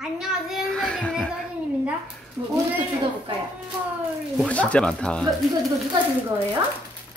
안녕하세요, 서진의 서진입니다. 뭐, 뭐부터 뜯어볼까요? 선물 와 진짜 많다. 이거, 이거, 이거 누가 준 거예요?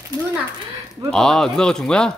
누나. 아 같아? 누나가 준 거야?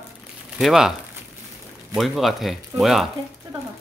대박. 뭐인 것 같아? 뭐야? 같아? 뜯어봐.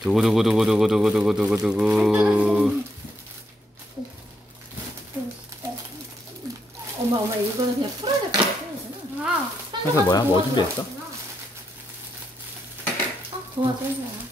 두구두구두구두구두구두구두구. 엄마, 엄마, 이거는 그냥 풀어야 될것 같아. 아, 현서 뭐야? 뭐 준비했어? 어, 도와줘, 현서야. 도와줘.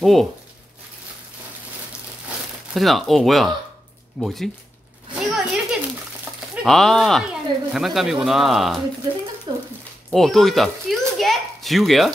오, 오. 사진아, 어 뭐야? 뭐지? 이거 이렇게. 이렇게 아, 이거 장난감이구나. 이거 진짜 생각도. 어또 있다. 지우개? 지우개야?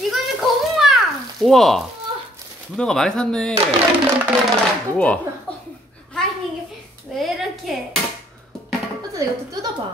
이거는 거북망. 우와. 누나가 많이 샀네. 우와. 아니 이게 왜 이렇게? 현서야, 이것도 뜯어봐.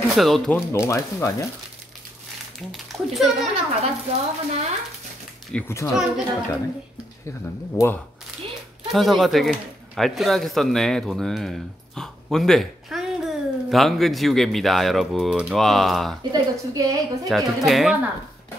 진짜 너 돈 너무 많이 쓴 거 아니야? 그래서 이거 하나 받았어, 하나. 이 9천 저한테 원밖에 안 해? 세개 샀는데? 우와. 현서가 되게 알뜰하게 썼네 돈을. 헉, 뭔데? 당근. 당근 지우개입니다, 여러분. 와. 일단 이거 두 개, 이거 세 개 자, 득템.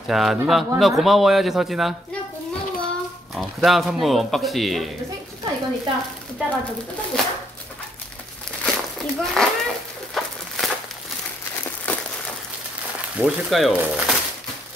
자, 누나? 누나 고마워야지, 서진아. 나 고마워. 어, 그 다음 선물 이거 unboxing. 생일 축하 이건 이따 이따가 저기 뜯어보자. 이거는 무엇일까요?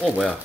어, 뭐야?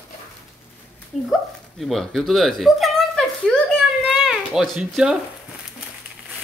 이거? 이 뭐야? 계속 뜯어야지. 포켓몬스터 지우개였네. 어, 진짜?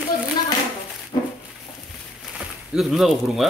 이거 누나가 받아. 이것도 누나가 고른 거야?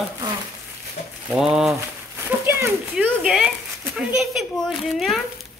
어. 와. 포켓몬 지우개 한 개씩 보여주면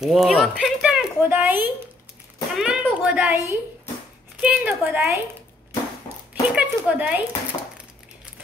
와. 이거 팬텀 고다이, 잠만보 거다이, 스트린더 거다이, 피카츄 거다이,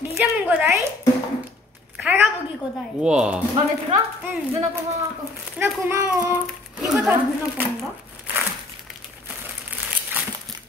리자몽 거다이, 갈가부기 거다이. 우와. 마음에 들어? 응. 누나 고마워. 나 고마워. 이거 다 누나 건가?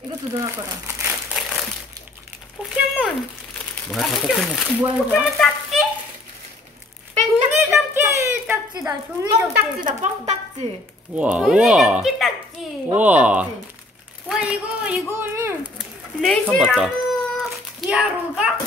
이것도 누나 거다. 포켓몬. 뭐야, 다 포켓몬. 뭐야 이거? 포켓몬 딱지? 종이 접기 딱지다. 종이 접기. 뻥딱지다 뻥딱지. 우와, 종이 우와. 접기 딱지. 우와. 와 이거 이거는 봤다. 레시라무 디아루가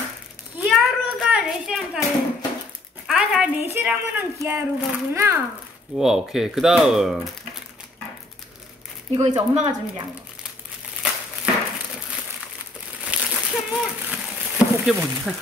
디아루가 레시랑 다른 아다 레시라무랑 디아루가구나 우와, 오케이. 그 다음. 이거 이제 엄마가 준비한 거. 포켓몬 포켓몬이야?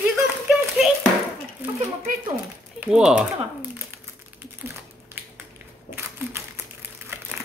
이거 포켓몬 케이스 같은데. 포켓몬 필통. 우와.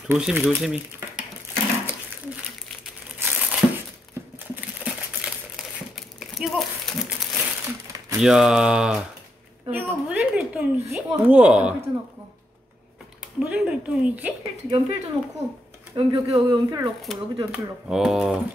조심히, 조심히. 이거 이야. 필통이지? 우와. 우와. 연필도 넣고. 무슨 필통이지? 필통, 연필도 넣고. 연 여기 여기 연필 넣고 여기도 연필 넣고. 어.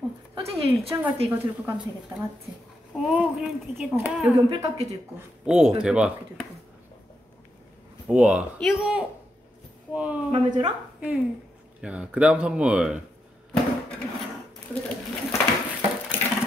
어, 서진이 유치원 갈 때 이거 들고 가면 되겠다, 맞지? 오 그럼 되겠다 어, 여기 연필 깎기도 있고. 오, 대박. 있고. 우와. 이거 와 마음에 들어? 응. 자, 그 다음 선물.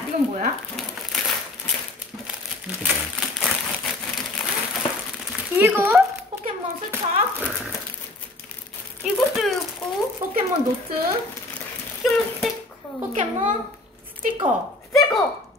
이건 뭐야? 이거 포켓몬 수첩, 이것도 있고 포켓몬 노트, 포켓몬 스티커 포켓몬 스티커. 스티커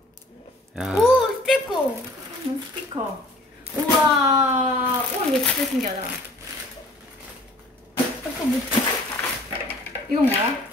야. 오 스티커 포켓몬 스티커. 우와, 오 이거 진짜 신기하다. 아까 뭐 이건 뭐야?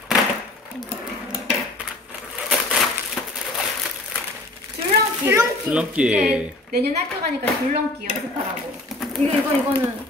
줄넘기. 줄넘기. 줄넘기. 이제 내년 학교 가니까 줄넘기 연습하라고. 이거 이거 이거는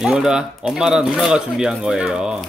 이걸 다 엄마랑 누나가 준비한 거예요.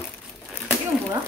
이건 뭐야?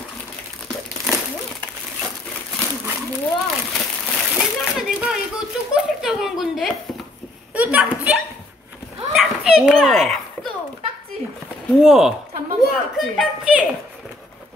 뭐야? 내가 내가 이거 쪼고 싶다고 한 건데? 이거 딱지? 딱지인 줄 우와. 알았어. 딱지. 우와. 잠만 우와 딱지. 큰 딱지.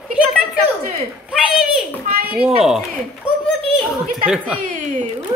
피카츄. 딱지. 파이리. 파이리 우와. 딱지. 꼬부기. 꼬부기 딱지. 우와.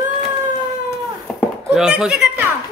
야, 딱지 서, 같다.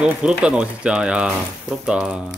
너무 부럽다, 너 진짜. 야, 부럽다.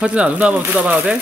서진아, 누나 한번 뜯어봐도 돼?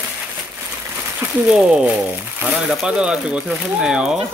축구공. 바람에 다 빠져가지고 새로 샀네요.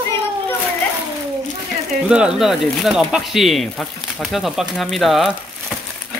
제일 누나가, 누나가 이제, 누나가 unboxing. 박, 박혀서 unboxing 합니다.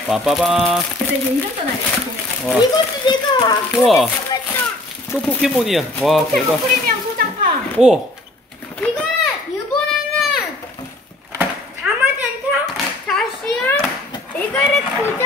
빠빠밤. 이제. 이것도 내가. 우와. 했다. 또 포켓몬이야. 와, 대박. 프리미엄 소장판. 오! 이거는 이번에는 자마젠타, 자시안, 메가레쿠쟈,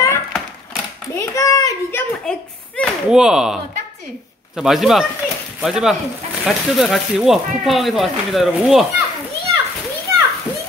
내가 리자몽 X. 우와. 어, 딱지. 자 마지막 마지막 같이 뜯어요 같이. 우와 쿠팡에서 왔습니다 여러분. 우와. 인형, 인형,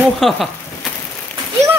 인형. 우와. 이거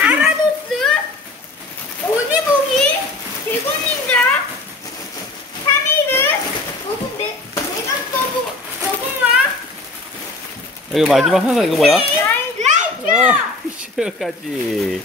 다라도스, 오지보기, 대군닌자, 사미르, 거북 내 내가 거북 거북마, 여기 마지막 현서 이거 뭐야? 라이트, 어, 슈까지.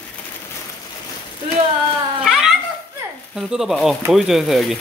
우와. 다라도스. 현서 뜯어봐. 어 보여줘 현서 여기.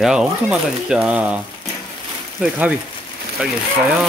야 엄청 많다 진짜. 네 가위. 가위 있어요.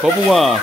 거북아.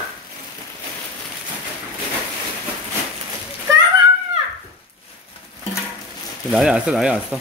지금 난리 났어 난리 났어.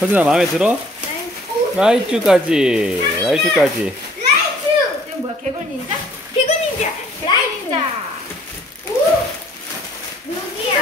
서진아 마음에 들어? 라이츄까지 라이츄까지 뭐야? 개굴 닌자? 대군닌자, 라이트. 오, 루기야.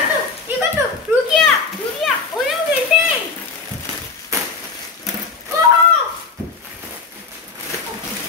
이것도 루기야, 루기야. 오정先生. 오,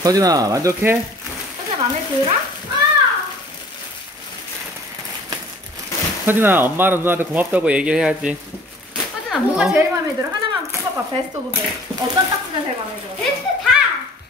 서진아 만족해? 서진아 마음에 들어? 아. 서진아 엄마랑 누나한테 고맙다고 얘기를 해야지 서진아 뭐가 제일 마음에 들어? 하나만 뽑아봐. best of best. 어떤 딱지가 제일 마음에 들어? 베스트 다,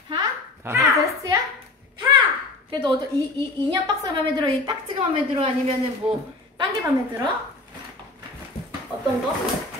다? 다. 다 베스트야? 다. 그래도 어떤 이, 이 인형 박스가 마음에 들어? 이 딱지가 마음에 들어? 아니면은 뭐 딴 게 마음에 들어? 어떤 거?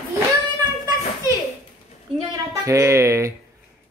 인형이랑 딱지. 인형이랑 딱지? 오케이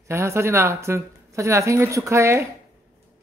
자 서진아 든 서진아 생일 축하해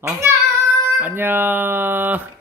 어? 안녕 안녕